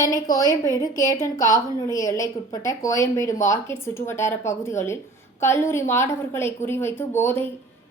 சென்னை கோயம்பேடு கேட்டன் காவல் நிலைய எல்லைக்குட்பட்ட கோயம்பேடு மார்க்கெட் சுற்றுவட்டார பகுதிகளில் கல்லூரி மாணவர்களை குறிவைத்து போதை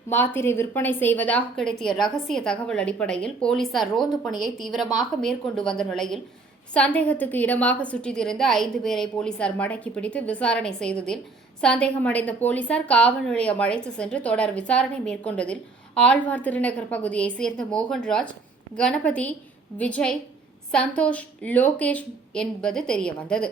மாத்திரை விற்பனை செய்வதாக கிடைத்த ரகசிய தகவல் அடிப்படையில் போலீசார் ரோந்து பணியை தீவிரமாக மேற்கொண்டு வந்த நிலையில் சந்தேகத்துக்கு இடமாக சுற்றித் திரிந்த ஐந்து பேரை போலீசார் மடக்கி பிடித்து விசாரணை செய்ததில் சந்தேகமடைந்த போலீசார் காவல் நிலையம் அழைத்து சென்று தொடர் விசாரணை மேற்கொண்டதில் ஆழ்வார் திருநகர் பகுதியைச் சேர்ந்த மோகன்ராஜ் கணபதி விஜய் சந்தோஷ் லோகேஷ் என்பது தெரியவந்தது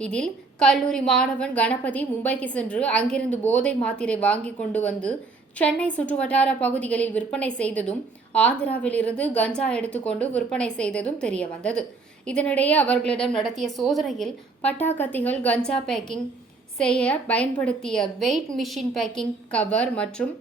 இதில் கல்லூரி மாணவன் கணபதி மும்பைக்கு சென்று அங்கிருந்து போதை மாத்திரை வாங்கி கொண்டு வந்து சென்னை சுற்றுவட்டார பகுதிகளில் விற்பனை செய்ததும் ஆந்திராவில் இருந்து கஞ்சா எடுத்துக்கொண்டு விற்பனை செய்ததும் தெரியவந்தது இதனிடையே அவர்களிடம் நடத்திய சோதனையில் பட்டாக்கத்திகள் கஞ்சா பேக்கிங் செய்ய பயன்படுத்திய வெயிட் மிஷின் பேக்கிங் கவர் மற்றும்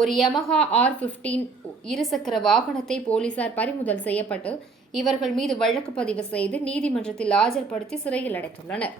ஒரு யமஹா ஆர் பிப்டீன் இருசக்கர வாகனத்தை போலீசார் பறிமுதல் செய்யப்பட்டு இவர்கள் மீது வழக்கு பதிவு செய்து நீதிமன்றத்தில் ஆஜர்படுத்தி சிறையில் அடைத்துள்ளனர்.